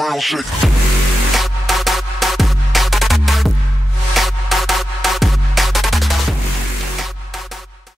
world shit.